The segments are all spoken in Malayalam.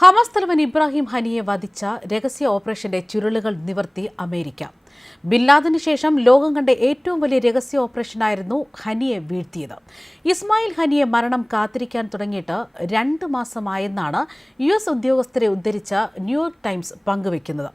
ഹമാസ് തലവൻ ഇബ്രാഹിം ഹനിയെ വധിച്ച രഹസ്യ ഓപ്പറേഷന്റെ ചുരുളുകൾ നിവർത്തി അമേരിക്ക. ബില്ലാദിന് ശേഷം ലോകം കണ്ട ഏറ്റവും വലിയ രഹസ്യ ഓപ്പറേഷനായിരുന്നു ഹനിയെ വീഴ്ത്തിയത്. ഇസ്മായിൽ ഹനിയെ മരണം കാത്തിരിക്കാൻ തുടങ്ങിയിട്ട് രണ്ട് മാസമായെന്നാണ് യു എസ് ഉദ്യോഗസ്ഥരെ ഉദ്ധരിച്ച ന്യൂയോർക്ക് ടൈംസ് പങ്കുവയ്ക്കുന്നത്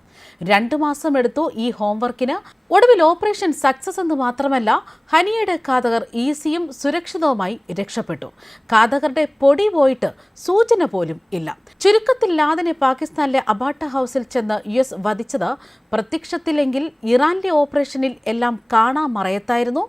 രണ്ട് മാസം എടുത്തു ഈ ഹോംവർക്കിന് ഒടുവിൽ ഓപ്പറേഷൻ സക്സസ് എന്ന് മാത്രമല്ല ഹനിയുടെ ഘാതകർ ഈസിയും സുരക്ഷിതവുമായി രക്ഷപ്പെട്ടു. ഘാതകരുടെ പൊടി പോയിട്ട് സൂചന പോലും ഇല്ല. ചുരുക്കത്തിൽ ലാദനെ പാകിസ്ഥാനിലെ അബാട്ട ഹൗസിൽ ചെന്ന് യു എസ് വധിച്ചത് പ്രത്യക്ഷത്തിലെങ്കിൽ ഇറാന്റെ ഓപ്പറേഷനിൽ എല്ലാം കാണാമറയത്തായിരുന്നു.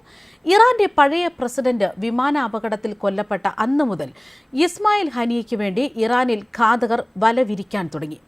ഇറാന്റെ പഴയ പ്രസിഡന്റ് വിമാന അപകടത്തിൽ കൊല്ലപ്പെട്ട അന്നു മുതൽ ഇസ്മായിൽ ഹനിയയ്ക്ക് വേണ്ടി ഇറാനിൽ ഘാതകർ വലവിരിക്കാൻ തുടങ്ങി.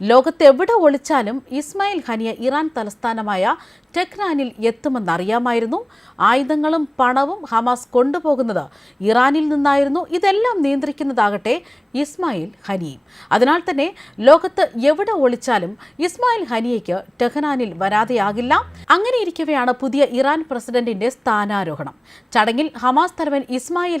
ലോകത്തെവിടെ ഒളിച്ചാലും ഇസ്മായിൽ ഹനിയ ഇറാൻ തലസ്ഥാനമായ ടെഹ്റാനിൽ എത്തുമെന്നറിയാമായിരുന്നു. ആയുധങ്ങളും പണവും ഹമാസ് കൊണ്ടുപോകുന്നത് ഇറാനിൽ നിന്നായിരുന്നു. ഇതെല്ലാം നിയന്ത്രിക്കുന്നതാകട്ടെ ഇസ്മായിൽ ഹനിയും. അതിനാൽ തന്നെ ലോകത്ത് എവിടെ ഒളിച്ചാലും ഇസ്മായിൽ ഹനിയയ്ക്ക് ടെഹ്റാനിൽ വരാതെയാകില്ല. അങ്ങനെയിരിക്കവെയാണ് പുതിയ ഇറാൻ പ്രസിഡന്റിന്റെ സ്ഥാനാരോഹണം. ചടങ്ങിൽ ഹമാസ് തലവൻ ഇസ്മായിൽ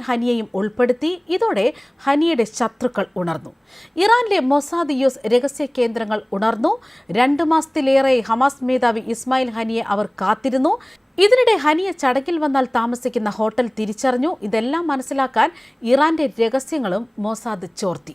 ഹനിയയും ഉൾപ്പെടുത്തി. ഇതോടെ ഹനിയുടെ ശത്രുക്കൾ ഉണർന്നു. ഇറാനിലെ മൊസാദ് യൂസ് രഹസ്യ കേന്ദ്രങ്ങൾ ഉണർന്നു. രണ്ട് മാസത്തിലേറെ ഹമാസ് മേധാവി ഇസ്മായിൽ ഹനിയെ അവർ കാത്തിരുന്നു. ഇതിനിടെ ഹനിയ ചടങ്ങിൽ വന്നാൽ താമസിക്കുന്ന ഹോട്ടൽ തിരിച്ചറിഞ്ഞു. ഇതെല്ലാം മനസ്സിലാക്കാൻ ഇറാന്റെ രഹസ്യങ്ങളും മൊസാദ് ചോർത്തി.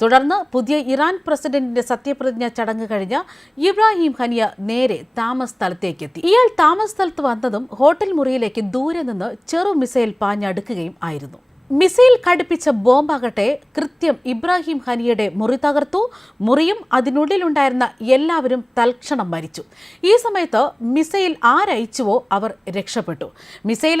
തുടർന്ന് പുതിയ ഇറാൻ പ്രസിഡന്റിന്റെ സത്യപ്രതിജ്ഞ ചടങ്ങ് കഴിഞ്ഞ ഇബ്രാഹിം ഹനിയ നേരെ താമസ സ്ഥലത്തേക്കെത്തി ഇയാൾ താമസ സ്ഥലത്ത് വന്നതും ഹോട്ടൽ മുറിയിലേക്ക് ദൂരെ നിന്ന് ചെറു മിസൈൽ പാഞ്ഞടുക്കുകയും ആയിരുന്നു. മിസൈൽ ഘടിപ്പിച്ച ബോംബാകട്ടെ കൃത്യം ഇബ്രാഹിം ഹനിയുടെ മുറി തകർത്തു. മുറിയും അതിനുള്ളിലുണ്ടായിരുന്ന എല്ലാവരും തൽക്ഷണം മരിച്ചു. ഈ സമയത്ത് മിസൈൽ ആരയച്ചുവോ അവർ രക്ഷപ്പെട്ടു. മിസൈൽ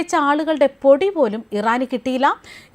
അയച്ച ആളുകളുടെ പൊടി പോലും ഇറാന് കിട്ടിയില്ല.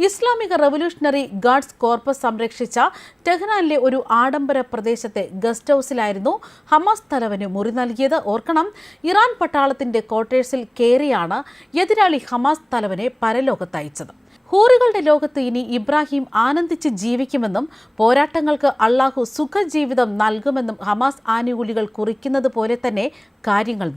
ഇസ്ലാമിക റവല്യൂഷണറി ഗാർഡ്സ് കോർപ്പസ് സംരക്ഷിച്ച ടെഹ്റാനിലെ ഒരു ആഡംബര പ്രദേശത്തെ ഗസ്റ്റ് ഹൗസിലായിരുന്നു ഹമാസ് തലവന് മുറി നൽകിയത്. ഓർക്കണം ഇറാൻ പട്ടാളത്തിന്റെ ക്വാർട്ടേഴ്സിൽ കയറിയാണ് എതിരാളി ഹമാസ് തലവനെ പരലോകത്തയച്ചത്. ഹൂറികളുടെ ലോകത്ത് ഇനി ഇബ്രാഹിം ആനന്ദിച്ച് ജീവിക്കുമെന്നും പോരാട്ടങ്ങൾക്ക് അള്ളാഹു സുഖജീവിതം നൽകുമെന്നും ഹമാസ് ആനുകൂലികൾ കുറിക്കുന്നത് പോലെ തന്നെ കാര്യങ്ങൾ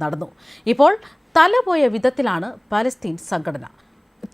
നടന്നു. ഇപ്പോൾ തലപോയ വിധത്തിലാണ് പലസ്തീൻ സംഘടന.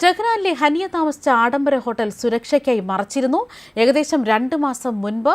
ടെഹ്റാനിലെ ഹനിയ താമസിച്ച ആഡംബര ഹോട്ടൽ സുരക്ഷയ്ക്കായി മറച്ചിരുന്നു. ഏകദേശം രണ്ട് മാസം മുൻപ്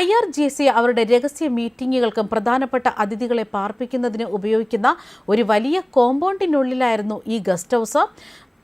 ഐ ആർ ജി സി അവരുടെ രഹസ്യ മീറ്റിങ്ങുകൾക്കും പ്രധാനപ്പെട്ട അതിഥികളെ പാർപ്പിക്കുന്നതിന് ഉപയോഗിക്കുന്ന ഒരു വലിയ കോമ്പൗണ്ടിനുള്ളിലായിരുന്നു ഈ ഗസ്റ്റ് ഹൗസ്.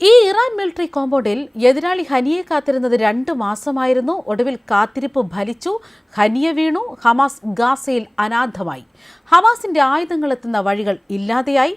ഈ ഇറാൻ മിലിറ്ററി കോമ്പൗണ്ടിൽ എതിരാളി ഹനിയെ കാത്തിരുന്നത് രണ്ട് മാസമായിരുന്നു. ഒടുവിൽ കാത്തിരിപ്പ് ഫലിച്ചു. ഹനിയെ വീണു. ഹമാസ് ഗാസയിൽ അനാഥമായി. ഹമാസിന്റെ ആയുധങ്ങൾ എത്തുന്ന വഴികൾ ഇല്ലാതെയായി.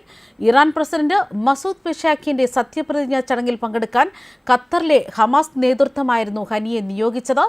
ഇറാൻ പ്രസിഡന്റ് മസൂദ് പെഷാഖിന്റെ സത്യപ്രതിജ്ഞാ ചടങ്ങിൽ പങ്കെടുക്കാൻ ഖത്തറിലെ ഹമാസ് നേതൃത്വമായിരുന്നു ഹനിയെ നിയോഗിച്ചത്.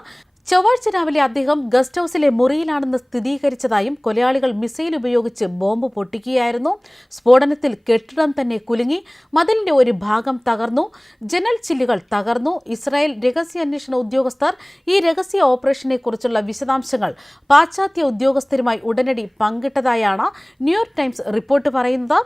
ചൊവ്വാഴ്ച രാവിലെ അദ്ദേഹം ഗസ്റ്റ് ഹൌസിലെ മുറിയിലാണെന്ന് സ്ഥിരീകരിച്ചതായും കൊലയാളികൾ മിസൈൽ ഉപയോഗിച്ച് ബോംബ് പൊട്ടിക്കുകയായിരുന്നു. സ്ഫോടനത്തിൽ കെട്ടിടം തന്നെ കുലുങ്ങി. മതിലിന്റെ ഒരു ഭാഗം തകർന്നു. ജനൽ ചില്ലുകൾ തകർന്നു. ഇസ്രായേൽ രഹസ്യ രഹസ്യാന്വേഷണ ഉദ്യോഗസ്ഥർ ഈ രഹസ്യ ഓപ്പറേഷനെക്കുറിച്ചുള്ള വിശദാംശങ്ങൾ പാശ്ചാത്യ ഉദ്യോഗസ്ഥരുമായി ഉടനടി പങ്കിട്ടതായാണ് ന്യൂയോർക്ക് ടൈംസ് റിപ്പോർട്ട് പറയുന്നത്.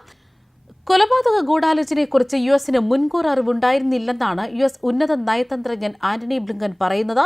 കൊലപാതക ഗൂഢാലോചനയെക്കുറിച്ച് യു എസിന് മുൻകൂർ അറിവുണ്ടായിരുന്നില്ലെന്നാണ് യു എസ് ഉന്നത നയതന്ത്രജ്ഞൻ ആന്റണി ബ്ലിങ്കൻ പറയുന്നത്.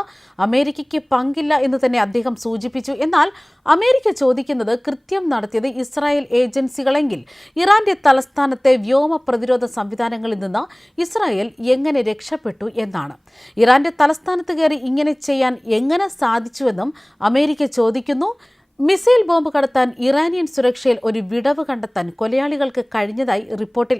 അമേരിക്കയ്ക്ക് പങ്കില്ല എന്ന് തന്നെ അദ്ദേഹം സൂചിപ്പിച്ചു. എന്നാൽ അമേരിക്ക ചോദിക്കുന്നത് കൃത്യം നടത്തിയത് ഇസ്രായേൽ ഏജൻസികളെങ്കിൽ ഇറാന്റെ തലസ്ഥാനത്തെ വ്യോമ പ്രതിരോധ സംവിധാനങ്ങളിൽ നിന്ന് ഇസ്രായേൽ എങ്ങനെ രക്ഷപ്പെട്ടു എന്നാണ്. ഇറാന്റെ തലസ്ഥാനത്ത് കയറി ഇങ്ങനെ ചെയ്യാൻ എങ്ങനെ സാധിച്ചുവെന്നും അമേരിക്ക ചോദിക്കുന്നു. മിസൈൽ ബോംബ് കടത്താൻ ഇറാനിയൻ സുരക്ഷയിൽ ഒരു വിടവ് കണ്ടെത്താൻ കൊലയാളികൾക്ക് കഴിഞ്ഞതായി റിപ്പോർട്ടിൽ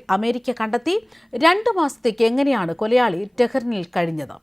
അമേരിക്ക കണ്ടെത്തി. രണ്ടു മാസത്തേക്ക് എങ്ങനെയാണ് കൊലയാളി ടെഹ്റിനിൽ കഴിഞ്ഞത്?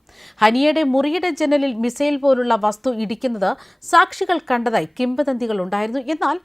ഹനിയയുടെ മുറിയുടെ ജനലിൽ മിസൈൽ പോലുള്ള വസ്തു ഇടിക്കുന്നത് സാക്ഷികൾ കണ്ടതായി കിംവദന്തികൾ ഉണ്ടായിരുന്നു എന്നാൽ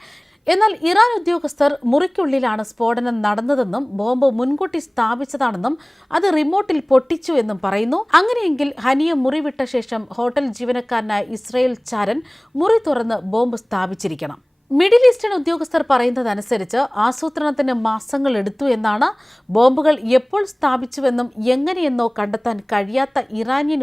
എന്നാൽ ഇറാൻ ഉദ്യോഗസ്ഥർ മുറിക്കുള്ളിലാണ് സ്ഫോടനം നടന്നതെന്നും ബോംബ് മുൻകൂട്ടി സ്ഥാപിച്ചതാണെന്നും അത് റിമോട്ടിൽ പൊട്ടിച്ചു എന്നും പറയുന്നു. അങ്ങനെയെങ്കിൽ ഹനിയ മുറിവിട്ട ശേഷം ഹോട്ടൽ ജീവനക്കാരനായ ഇസ്രയേൽ ചാരൻ മുറി തുറന്ന് ബോംബ് സ്ഥാപിച്ചിരിക്കണം. മിഡിൽ ഈസ്റ്റേൺ ഉദ്യോഗസ്ഥർ പറയുന്നതനുസരിച്ച് ആസൂത്രണത്തിന് മാസങ്ങൾ എടുത്തു എന്നാണ് ബോംബുകൾ എപ്പോൾ സ്ഥാപിച്ചുവെന്നും എങ്ങനെയെന്നോ കണ്ടെത്താൻ കഴിയാത്ത ഇറാനിയൻ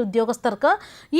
ഉദ്യോഗസ്ഥർക്ക്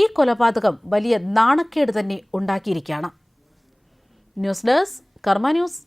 ഈ കൊലപാതകം വലിയ നാണക്കേട് തന്നെ ഉണ്ടാക്കിയിരിക്കുകയാണ്. News desk Karma news